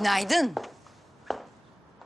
Günaydın.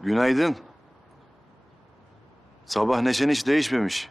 Günaydın. Sabah neşen hiç değişmemiş.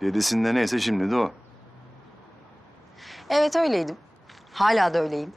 Yedisinde neyse şimdi de o. Evet öyleydim. Hala da öyleyim.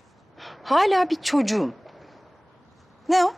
Hala bir çocuğum. Ne o?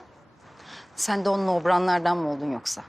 Sen de onun obranlardan mı oldun yoksa?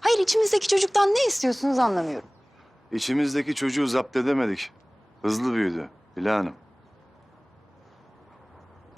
Hayır içimizdeki çocuktan ne istiyorsunuz anlamıyorum. İçimizdeki çocuğu zapt edemedik. Hızlı büyüdü Hila Hanım.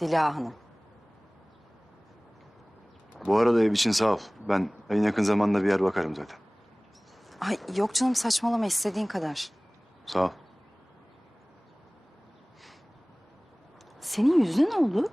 Dila Hanım. Bu arada ev için sağ ol. Ben en yakın zamanda bir yer bakarım zaten. Ay yok canım saçmalama istediğin kadar. Sağ ol. Senin yüzüne ne oldu?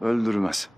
Öldürmez.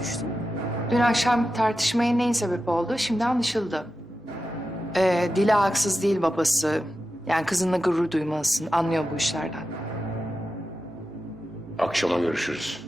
Düştün. Dün akşam tartışmaya neyin sebep oldu? Şimdi anlaşıldı. Ee, Dila haksız değil babası. Yani kızınla gurur duymalısın. Anlıyor bu işlerden. Akşama görüşürüz.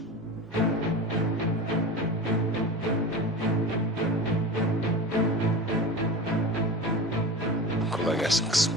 Kolay gelsin kızım.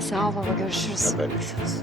Sağ ol baba görüşürüz. Haberleşiriz.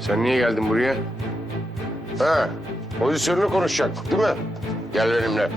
Sen niye geldin buraya? Ha, pozisyonunu konuşacak değil mi? Gel benimle.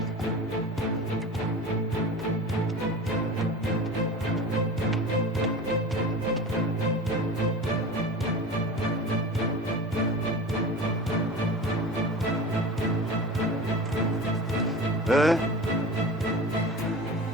Ee?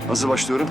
Nasıl başlıyorum?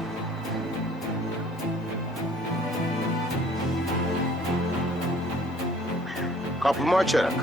Kapımı açarak.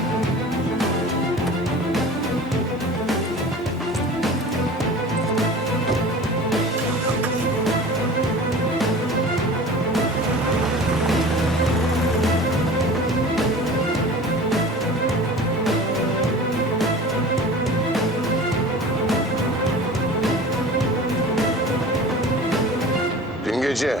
Gece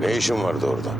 ne işin vardı orada?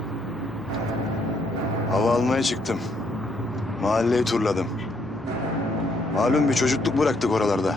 Hava almaya çıktım. Mahalleyi turladım. Malum bir çocukluk bıraktık oralarda.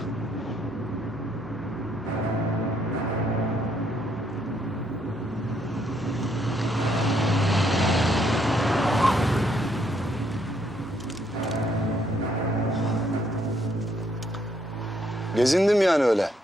Gezindim yani öyle.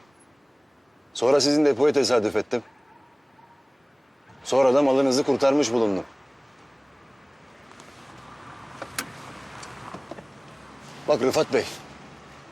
Sonra sizin depoya tesadüf ettim. Sonra da malınızı kurtarmış bulundum. Bak Rıfat Bey,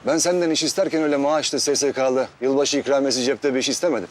ben senden iş isterken öyle maaşlı, SSK'lı, yılbaşı ikramiyesi cepte bir iş istemedim.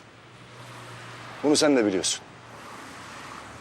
Bunu sen de biliyorsun.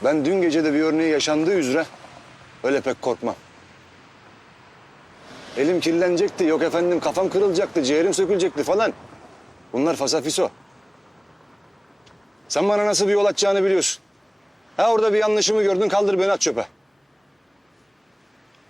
Ben dün gece de bir örneği yaşandığı üzere öyle pek korkmam. Elim kirlenecekti, yok efendim kafam kırılacaktı, ciğerim sökülecekti falan. Bunlar fasafiso. Sen bana nasıl bir yol açacağını biliyorsun. Ha orada bir yanlışımı gördün, kaldır beni at çöpe.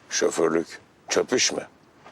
Şoförlük, çöp iş mi?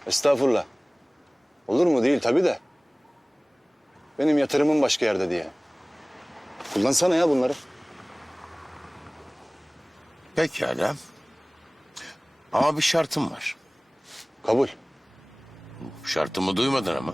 Estağfurullah. Olur mu? Değil tabii de. Benim yatırımım başka yerde diye. Kullansana ya bunları. Pekala. Ama bir şartım var. Kabul. Şartımı duymadın ama.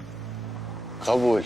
Kabul.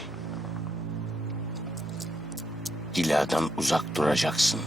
Dila'dan uzak duracaksın.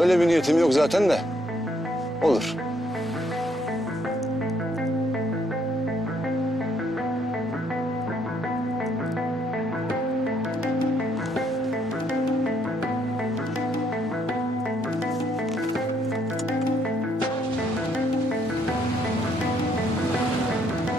Öyle bir niyetim yok zaten de. Olur.